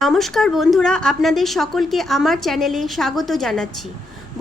নমস্কার বন্ধুরা, আপনাদের সকলকে আমার চ্যানেলে স্বাগত জানাচ্ছি।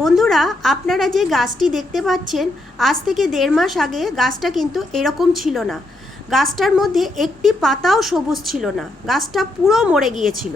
বন্ধুরা, আপনারা যে গাছটি দেখতে পাচ্ছেন, আজ থেকে দেড় মাস আগে গাছটা কিন্তু এরকম ছিল না। গাছটার মধ্যে একটি পাতাও সবুজ ছিল না। গাছটা পুরো মরে গিয়েছিল।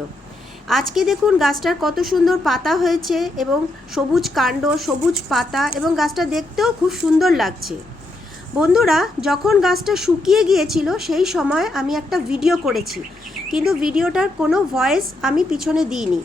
আজকে দেখুন গাছটার কত সুন্দর পাতা হয়েছে এবং সবুজ কাণ্ড, সবুজ পাতা এবং গাছটা দেখতেও খুব সুন্দর লাগছে। বন্ধুরা, যখন গাছটা শুকিয়ে গিয়েছিল, সেই সময় আমি একটা ভিডিও করেছি। কিন্তু ভিডিওটার কোনো ভয়েস আমি পিছনে দিইনি।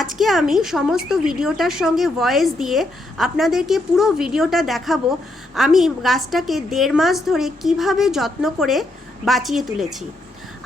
আজকে আমি সমস্ত ভিডিওটার সঙ্গে ভয়েস দিয়ে আপনাদেরকে পুরো ভিডিওটা দেখাবো। আমি গাছটাকে দেড় মাস ধরে কীভাবে যত্ন করে বাঁচিয়ে তুলেছি।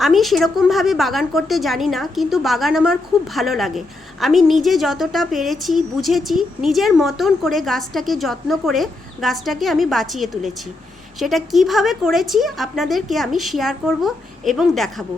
আমি সেরকমভাবে বাগান করতে জানি না, কিন্তু বাগান আমার খুব ভালো লাগে। আমি নিজে যতটা পেরেছি, বুঝেছি, নিজের মতন করে গাছটাকে যত্ন করে গাছটাকে আমি বাঁচিয়ে তুলেছি। সেটা কীভাবে করেছি আপনাদেরকে আমি শেয়ার করব এবং দেখাবো।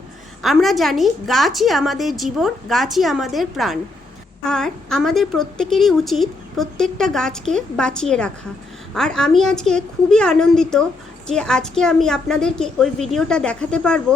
আমরা জানি গাছই আমাদের জীবন, গাছই আমাদের প্রাণ। আর আমাদের প্রত্যেকেরই উচিত প্রত্যেকটা গাছকে বাঁচিয়ে রাখা। আর আমি আজকে খুবই আনন্দিত যে আজকে আমি আপনাদেরকে ওই ভিডিওটা দেখাতে পারব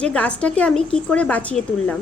যে গাছটাকে আমি কি করে বাঁচিয়ে তুললাম।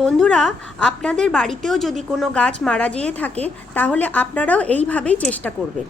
বন্ধুরা, আপনাদের বাড়িতেও যদি কোনো গাছ মারা যেয়ে থাকে, তাহলে আপনারাও এইভাবেই চেষ্টা করবেন।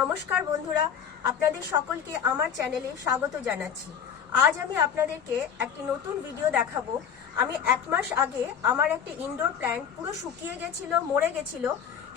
নমস্কার বন্ধুরা, আপনাদের সকলকে আমার চ্যানেলে স্বাগত জানাচ্ছি। আজ আমি আপনাদেরকে একটি নতুন ভিডিও দেখাবো। আমি এক মাস আগে আমার একটি ইনডোর প্ল্যান্ট পুরো শুকিয়ে গেছিল, মরে গেছিল।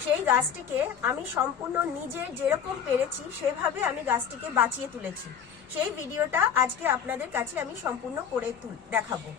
সেই গাছটিকে আমি সম্পূর্ণ নিজের যেরকম পেরেছি, সেভাবে আমি গাছটিকে বাঁচিয়ে তুলেছি। সেই ভিডিওটা আজকে আপনাদের কাছে আমি সম্পূর্ণ করে তুল দেখাবো।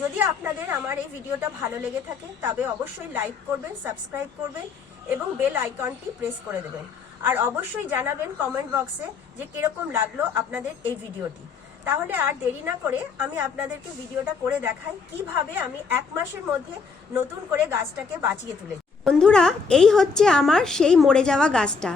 যদি আপনাদের আমার এই ভিডিওটা ভালো লেগে থাকে, তবে অবশ্যই লাইক করবেন সাবস্ক্রাইব করবেন এবং বেল আইকনটি প্রেস করে দেবেন। আর অবশ্যই জানাবেন কমেন্ট বক্সে যে কীরকম লাগল আপনাদের এই ভিডিওটি তাহলে আর দেরি না করে আমি আপনাদেরকে ভিডিওটা করে দেখাই কীভাবে আমি এক মাসের মধ্যে নতুন করে গাছটাকে বাঁচিয়ে তুলেছি। বন্ধুরা, এই হচ্ছে আমার সেই মরে যাওয়া গাছটা,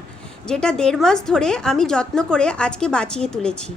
যেটা দেড় মাস ধরে আমি যত্ন করে আজকে বাঁচিয়ে তুলেছি।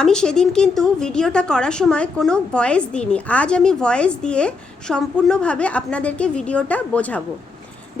আমি সেদিন কিন্তু ভিডিওটা করার সময় কোনো ভয়েস দিইনি। আজ আমি ভয়েস দিয়ে সম্পূর্ণভাবে আপনাদেরকে ভিডিওটা বোঝাবো।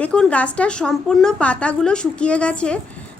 দেখুন, গাছটার সম্পূর্ণ পাতাগুলো শুকিয়ে গেছে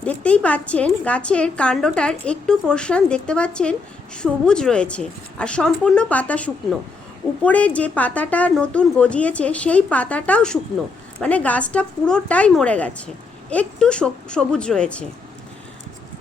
দেখতেই পাচ্ছেন গাছের কাণ্ডটার একটু পোর্শন দেখতে পাচ্ছেন সবুজ রয়েছে আর সম্পূর্ণ পাতা শুকনো। উপরের যে পাতাটা নতুন গজিয়েছে, সেই পাতাটাও শুকনো। মানে গাছটা পুরোটাই মরে গেছে। একটু সব- সবুজ রয়েছে।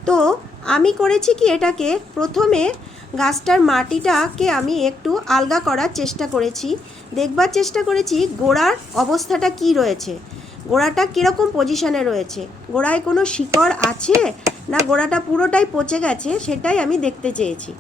তো আমি করেছি কি এটাকে? প্রথমে গাছটার মাটিটাকে আমি একটু আলগা করার চেষ্টা করেছি। দেখবার চেষ্টা করেছি গোড়ার অবস্থাটা কি রয়েছে। গোড়াটা কীরকম পজিশনে রয়েছে? গোড়ায় কোনো শিকড় আছে? না গোড়াটা পুরোটাই পচে গেছে? সেটাই আমি দেখতে চেয়েছি।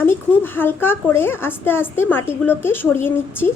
আমি খুব হালকা করে আস্তে আস্তে মাটিগুলোকে সরিয়ে নিচ্ছি,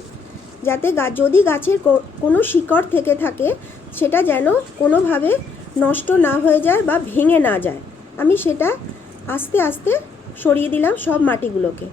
যাতে যদি গাছের কোনো শিকড় থেকে থাকে, সেটা যেন কোনোভাবে নষ্ট না হয়ে যায় বা ভেঙে না যায়। আমি সেটা আস্তে আস্তে সরিয়ে দিলাম সব মাটিগুলোকে।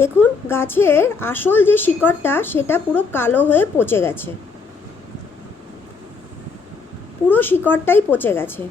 দেখুন, গাছের আসল যে শিকড়টা, সেটা পুরো কালো হয়ে পচে গেছে। পুরো শিকড়টাই পচে গেছে।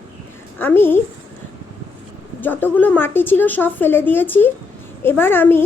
আমি যতগুলো মাটি ছিল সব ফেলে দিয়েছি। এবার আমি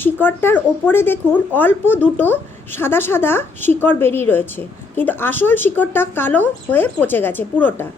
শিকড়টার ওপরে দেখুন অল্প দুটো সাদা সাদা শিকড় বেরিয়ে রয়েছে। কিন্তু আসল শিকড়টা কালো হয়ে পচে গেছে পুরোটা।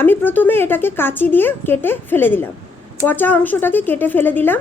আমি প্রথমে এটাকে কাঁচি দিয়ে কেটে ফেলে দিলাম। পচা অংশটাকে কেটে ফেলে দিলাম।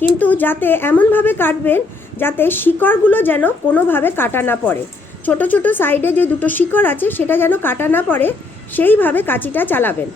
কিন্তু যাতে এমনভাবে কাটবেন যাতে শিকড়গুলো যেন কোনোভাবে কাটা না পড়ে। ছোট ছোট সাইডে যে দুটো শিকড় আছে, সেটা যেন কাটা না পড়ে, সেইভাবে কাঁচিটা চালাবেন।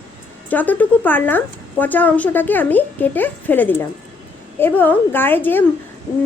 যতটুকু পারলাম, পচা অংশটাকে আমি কেটে ফেলে দিলাম। এবং গায়ে যে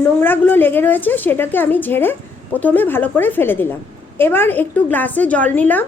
নোংরাগুলো লেগে রয়েছে, সেটাকে আমি ঝেড়ে প্রথমে ভালো করে ফেলে দিলাম। এবার একটু গ্লাসে জল নিলাম।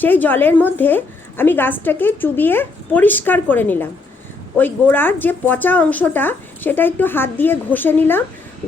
সেই জলের মধ্যে আমি গাছটাকে চুবিয়ে পরিষ্কার করে নিলাম। ওই গোড়ার যে পচা অংশটা, সেটা একটু হাত দিয়ে ঘষে নিলাম।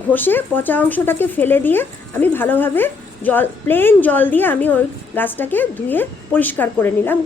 ঘষে পচা অংশটাকে ফেলে দিয়ে আমি ভালোভাবে জল প্লেন জল দিয়ে আমি ওই গাছটাকে ধুয়ে পরিষ্কার করে নিলাম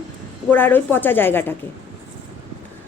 গোড়ার ওই পচা জায়গাটাকে।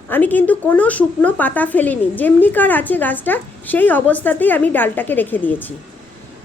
আমি কিন্তু কোনো শুকনো পাতা ফেলিনি যেমনিকার আছে গাছটা, সেই অবস্থাতেই আমি ডালটাকে রেখে দিয়েছি।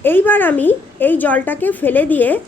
এইবার আমি এই জলটাকে ফেলে দিয়ে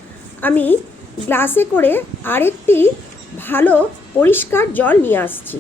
আমি গ্লাসে করে আরেকটি ভালো পরিষ্কার জল নিয়ে আসছি।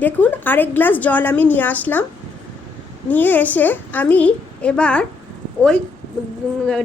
দেখুন, আরেক গ্লাস জল আমি নিয়ে আসলাম। নিয়ে এসে আমি এবার ওই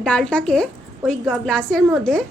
ডালটাকে ওই গ্লাসের মধ্যে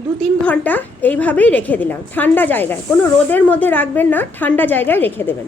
দু তিন ঘণ্টা এইভাবেই রেখে দিলাম। ঠান্ডা জায়গায়। কোনো রোদের মধ্যে রাখবেন না, ঠান্ডা জায়গায় রেখে দেবেন।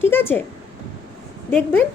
ঠিক আছে? দেখবেন?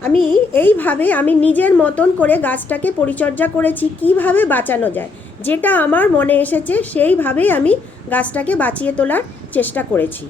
আমি এইভাবে আমি নিজের মতন করে গাছটাকে পরিচর্যা করেছি, কীভাবে বাঁচানো যায়। যেটা আমার মনে এসেছে, সেইভাবেই আমি গাছটাকে বাঁচিয়ে তোলার চেষ্টা করেছি।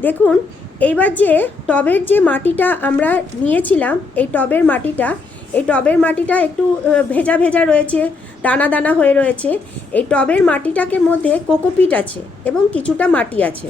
দেখুন, এইবার যে টবের যে মাটিটা আমরা নিয়েছিলাম, এই টবের মাটিটা এই টবের মাটিটা একটু ভেজা ভেজা রয়েছে, দানা দানা হয়ে রয়েছে। এই টবের মাটিটাকে মধ্যে কোকোপিট আছে এবং কিছুটা মাটি আছে।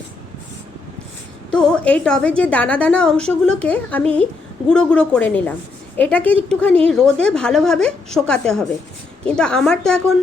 তো এই টবের যে দানা দানা অংশগুলোকে আমি গুঁড়ো গুঁড়ো করে নিলাম। এটাকে একটুখানি রোদে ভালোভাবে শোকাতে হবে। কিন্তু আমার তো এখন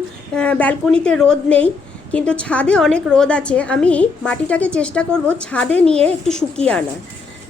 ব্যালকনিতে রোদ নেই। কিন্তু ছাদে অনেক রোদ আছে। আমি মাটিটাকে চেষ্টা করব ছাদে নিয়ে একটু শুকিয়ে আনার।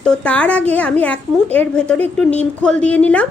তো তার আগে আমি এক মুঠ এর ভেতরে একটু নিমখোল দিয়ে নিলাম।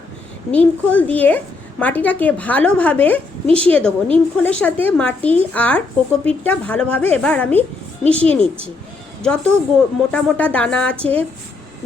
নিমখোল দিয়ে মাটিটাকে ভালোভাবে মিশিয়ে দেবো। নিমখোলের সাথে মাটি আর কোকোপিটটা ভালোভাবে এবার আমি মিশিয়ে নিচ্ছি। যত মোটা মোটা দানা আছে,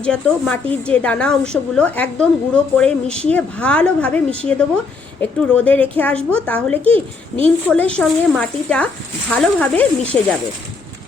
যত মাটির যে দানা অংশগুলো, একদম গুঁড়ো করে মিশিয়ে ভালোভাবে মিশিয়ে দেবো। একটু রোদে রেখে আসব, তাহলে কি নিম খোলের সঙ্গে মাটিটা ভালোভাবে মিশে যাবে।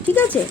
ঠিক আছে?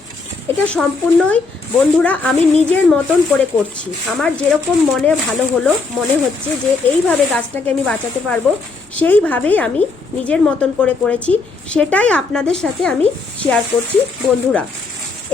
এটা সম্পূর্ণই, বন্ধুরা, আমি নিজের মতন করে করছি। আমার যেরকম মনে ভালো হলো, মনে হচ্ছে যে এইভাবে গাছটাকে আমি বাঁচাতে পারব, সেইভাবেই আমি নিজের মতন করে করেছি। সেটাই আপনাদের সাথে আমি শেয়ার করছি, বন্ধুরা।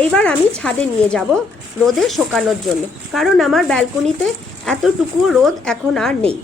এইবার আমি ছাদে নিয়ে যাব রোদে শোকানোর জন্য, কারণ আমার ব্যালকনিতে এতটুকু রোদ এখন আর নেই।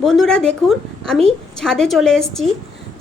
বন্ধুরা, দেখুন, আমি ছাদে চলে এসেছি।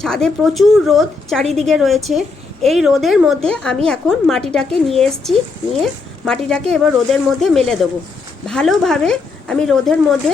ছাদে প্রচুর রোদ, চারিদিকে রয়েছে। এই রোদের মধ্যে আমি এখন মাটিটাকে নিয়ে এসছি, নিয়ে মাটিটাকে এবার রোদের মধ্যে মেলে দেবো। ভালোভাবে আমি রোদের মধ্যে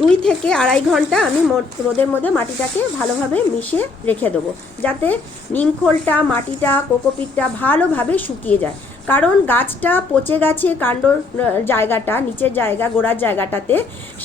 দুই থেকে আড়াই ঘণ্টা আমি রোদের মধ্যে মাটিটাকে ভালোভাবে মিশে রেখে দেবো, যাতে নিমখোলটা, মাটিটা, কোকোপিটটা ভালোভাবে শুকিয়ে যায়। কারণ গাছটা পচে গেছে কাণ্ডর আহ, জায়গাটা নিচের জায়গা গোড়ার জায়গাটাতে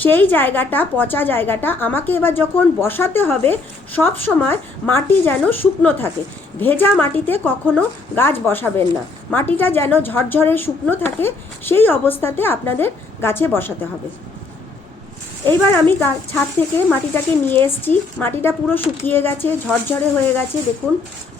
সেই জায়গাটা পচা জায়গাটা আমাকে এবার যখন বসাতে হবে সব সময় মাটি যেন শুকনো থাকে। ভেজা মাটিতে কখনো গাছ বসাবেন না। মাটিটা যেন ঝরঝরে শুকনো থাকে সেই অবস্থাতে আপনাদের গাছে বসাতে হবে। এইবার আমি ছাদ থেকে মাটিটাকে নিয়ে এসেছি। মাটিটা পুরো শুকিয়ে গেছে ঝরঝরে হয়ে গেছে দেখুন।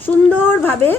সুন্দরভাবে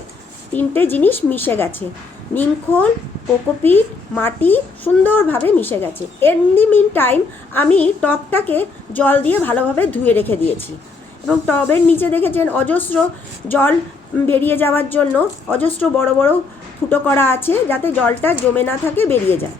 তিনটে জিনিস মিশে গেছে। নিমখোল, কোকোপিট, মাটি সুন্দরভাবে মিশে গেছে। এমনি মিন টাইম আমি টবটাকে জল দিয়ে ভালোভাবে ধুয়ে রেখে দিয়েছি। এবং টবের নিচে দেখেছেন অজস্র জল বেরিয়ে যাওয়ার জন্য অজস্র বড় বড় ফুটো করা আছে যাতে জলটা জমে না থাকে, বেরিয়ে যায়।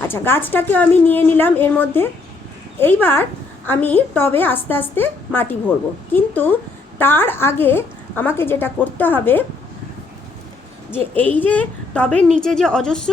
আচ্ছা গাছটাকে আমি নিয়ে নিলাম এর মধ্যে। এইবার আমি টবে আস্তে আস্তে মাটি ভরবো। কিন্তু তার আগে আমাকে যেটা করতে হবে যে এই যে টবের নিচে যে অজস্র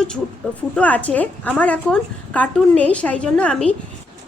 ফুটো আছে, আমার এখন কার্টুন নেই, সেই জন্য আমি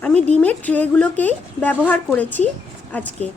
আমি ডিমের ট্রেগুলোকেই ব্যবহার করেছি আজকে।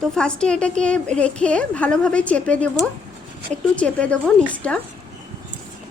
তো ফার্স্টে এটাকে রেখে ভালোভাবে চেপে দেবো, একটু চেপে দেবো নিচটা।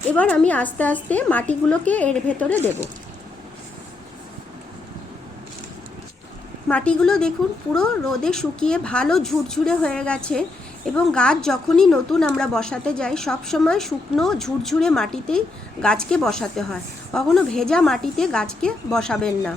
এবার আমি আস্তে আস্তে মাটিগুলোকে এর ভেতরে দেব। মাটিগুলো দেখুন, পুরো রোদে শুকিয়ে ভালো ঝুরঝুরে হয়ে গেছে। এবং গাছ যখনই নতুন আমরা বসাতে যাই, সব সময় শুকনো, ঝুরঝুরে মাটিতেই গাছকে বসাতে হয়। কখনো ভেজা মাটিতে গাছকে বসাবেন না।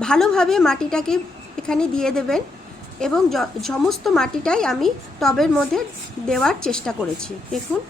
ভালোভাবে মাটিটাকে এখানে দিয়ে দেবেন এবং সমস্ত মাটিটাই আমি টবের মধ্যে দেওয়ার চেষ্টা করেছি। দেখুন।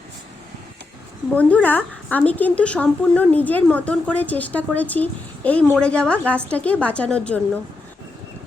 বন্ধুরা, আমি কিন্তু সম্পূর্ণ নিজের মতন করে চেষ্টা করেছি এই মরে যাওয়া গাছটাকে বাঁচানোর জন্য।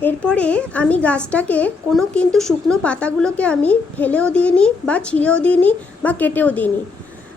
এরপরে আমি গাছটাকে কোনো কিন্তু শুকনো পাতাগুলোকে আমি ফেলেও দিইনি বা ছিঁড়েও দিইনি বা কেটেও দিইনি।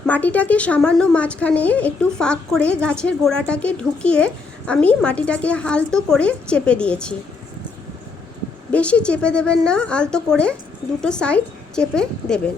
মাটিটাকে সামান্য মাঝখানে একটু ফাঁক করে গাছের গোড়াটাকে ঢুকিয়ে আমি মাটিটাকে হালতো করে চেপে দিয়েছি। বেশি চেপে দেবেন না, আলতো করে দুটো সাইড চেপে দেবেন।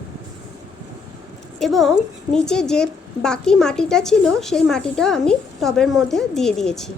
এবং নিচে যে বাকি মাটিটা ছিল, সেই মাটিটা আমি টবের মধ্যে দিয়ে দিয়েছি।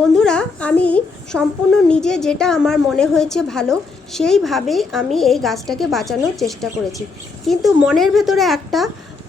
বন্ধুরা, আমি সম্পূর্ণ নিজে যেটা আমার মনে হয়েছে ভালো, সেইভাবেই আমি এই গাছটাকে বাঁচানোর চেষ্টা করেছি। কিন্তু মনের ভেতরে একটা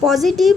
পজিটিভ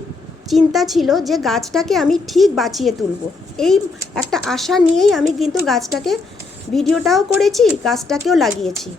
চিন্তা ছিল যে গাছটাকে আমি ঠিক বাঁচিয়ে তুলব। এই একটা আশা নিয়েই আমি কিন্তু গাছটাকে ভিডিওটাও করেছি, গাছটাকেও লাগিয়েছি।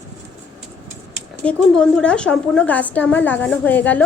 দেখুন বন্ধুরা, সম্পূর্ণ গাছটা আমার লাগানো হয়ে গেল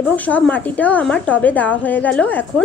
এবং সব মাটিটাও আমার টবে দেওয়া হয়ে গেল। এখন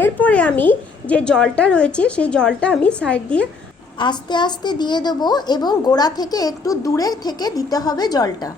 এরপরে আমি যে জলটা রয়েছে, সেই জলটা আমি সাইড দিয়ে আস্তে আস্তে দিয়ে দেবো এবং গোড়া থেকে একটু দূরে থেকে দিতে হবে জলটা।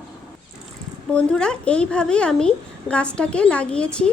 বন্ধুরা এইভাবেই আমি গাছটাকে লাগিয়েছি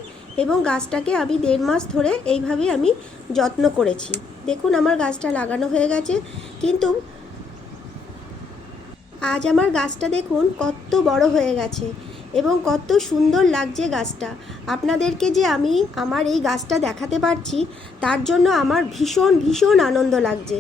এবং গাছটাকে আমি দেড় মাস ধরে এইভাবে আমি যত্ন করেছি। দেখুন, আমার গাছটা লাগানো হয়ে গেছে। কিন্তু আজ আমার গাছটা দেখুন কত বড় হয়ে গেছে। এবং কত সুন্দর লাগছে গাছটা। আপনাদেরকে যে আমি আমার এই গাছটা দেখাতে পারছি, তার জন্য আমার ভীষণ ভীষণ আনন্দ লাগছে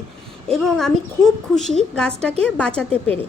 এবং আমি খুব খুশি গাছটাকে বাঁচাতে পেরে।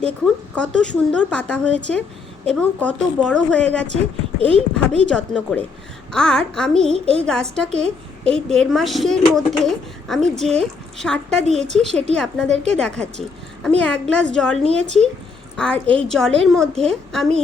দেখুন, কত সুন্দর পাতা হয়েছে এবং কত বড় হয়ে গেছে, এইভাবেই যত্ন করে। আর আমি এই গাছটাকে এই দেড় মাসের মধ্যে আমি যে সারটা দিয়েছি, সেটি আপনাদেরকে দেখাচ্ছি। আমি এক গ্লাস জল নিয়েছি আর এই জলের মধ্যে আমি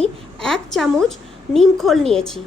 এক চামচ নিমখোল নিয়েছি।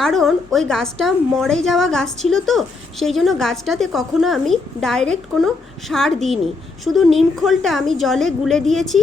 কারণ ওই গাছটা মরে যাওয়া গাছ ছিল তো, সেই জন্য গাছটাতে কখনো আমি ডাইরেক্ট কোনো সার দিইনি। শুধু নিমখোলটা আমি জলে গুলে দিয়েছি,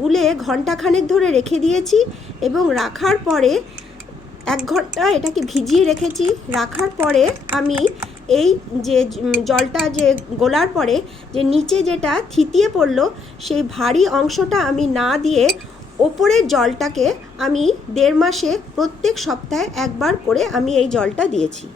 গুলে ঘন্টাখানেক ধরে রেখে দিয়েছি এবং রাখার পরে এক ঘণ্টা এটাকে ভিজিয়ে রেখেছি। রাখার পরে আমি এই যে জলটা যে গোলার পরে যে নিচে যেটা থিতিয়ে পড়ল, সেই ভারী অংশটা আমি না দিয়ে ওপরের জলটাকে আমি দেড় মাসে প্রত্যেক সপ্তাহে একবার করে আমি এই জলটা দিয়েছি।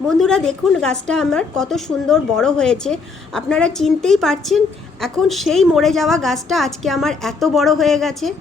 বন্ধুরা দেখুন গাছটা আমার কত সুন্দর বড় হয়েছে। আপনারা চিনতেই পারছেন, এখন সেই মরে যাওয়া গাছটা আজকে আমার এত বড় হয়ে গেছে।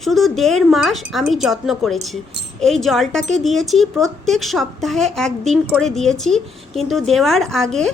শুধু দেড় মাস আমি যত্ন করেছি। এই জলটাকে দিয়েছি, প্রত্যেক সপ্তাহে একদিন করে দিয়েছি, কিন্তু দেওয়ার আগে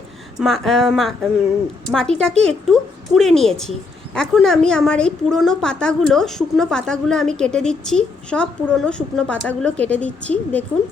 মাটিটাকে একটু কুড়ে নিয়েছি। এখন আমি আমার এই পুরনো পাতাগুলো, শুকনো পাতাগুলো আমি কেটে দিচ্ছি, সব পুরনো শুকনো পাতাগুলো কেটে দিচ্ছি, দেখুন।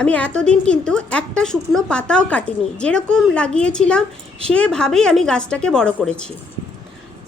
আমি এতদিন কিন্তু একটা শুকনো পাতাও কাটিনি, যেরকম লাগিয়েছিলাম, সেভাবেই আমি গাছটাকে বড় করেছি।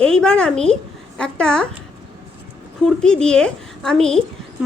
এইবার আমি একটা খুরপি দিয়ে আমি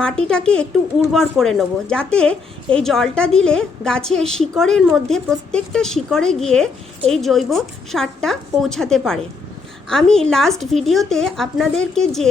মাটিটাকে একটু উর্বর করে নেব, যাতে এই জলটা দিলে গাছের শিকড়ের মধ্যে প্রত্যেকটা শিকড়ে গিয়ে এই জৈব সারটা পৌঁছাতে পারে। আমি লাস্ট ভিডিওতে আপনাদেরকে যে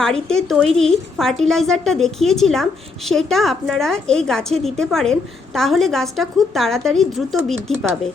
বাড়িতে তৈরি ফার্টিলাইজারটা দেখিয়েছিলাম, সেটা আপনারা এই গাছে দিতে পারেন, তাহলে গাছটা খুব তাড়াতাড়ি দ্রুত বৃদ্ধি পাবে।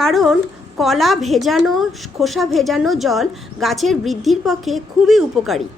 কারণ কলা ভেজানো, খোসা ভেজানো জল গাছের বৃদ্ধির পক্ষে খুবই উপকারী।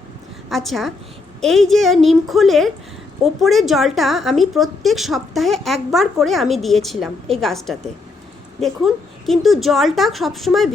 আচ্ছা এই যে নিমখোলের ওপরের জলটা আমি প্রত্যেক সপ্তাহে একবার করে আমি দিয়েছিলাম এই গাছটাতে। দেখুন, কিন্তু জলটা সবসময়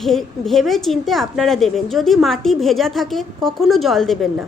ভেবে চিনতে আপনারা দেবেন। যদি মাটি ভেজা থাকে, কখনো জল দেবেন না।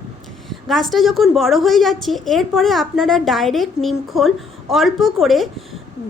গাছটা যখন বড় হয়ে যাচ্ছে, এরপরে আপনারা ডাইরেক্ট নিমখোল অল্প করে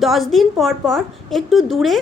দশ দিন পর পর একটু দূরে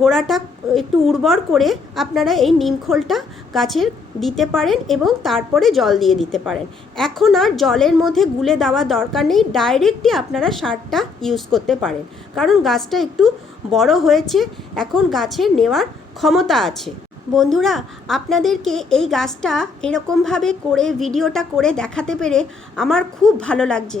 গোড়াটা একটু উর্বর করে আপনারা এই নিমখোলটা গাছের দিতে পারেন এবং তারপরে জল দিয়ে দিতে পারেন। এখন আর জলের মধ্যে গুলে দেওয়া দরকার নেই ডাইরেক্টই আপনারা সারটা ইউজ করতে পারেন। কারণ গাছটা একটু বড় হয়েছে, এখন গাছে নেওয়ার ক্ষমতা আছে। বন্ধুরা, আপনাদেরকে এই গাছটা এরকমভাবে করে, ভিডিওটা করে দেখাতে পেরে আমার খুব ভালো লাগছে।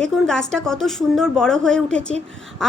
দেখুন, গাছটা কত সুন্দর বড় হয়ে উঠেছে।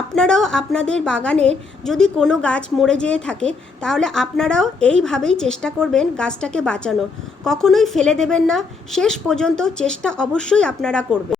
আপনারাও আপনাদের বাগানের যদি কোনো গাছ মরে যেয়ে থাকে, তাহলে আপনারাও এইভাবেই চেষ্টা করবেন গাছটাকে বাঁচানোর। কখনোই ফেলে দেবেন না। শেষ পর্যন্ত চেষ্টা অবশ্যই আপনারা করবেন।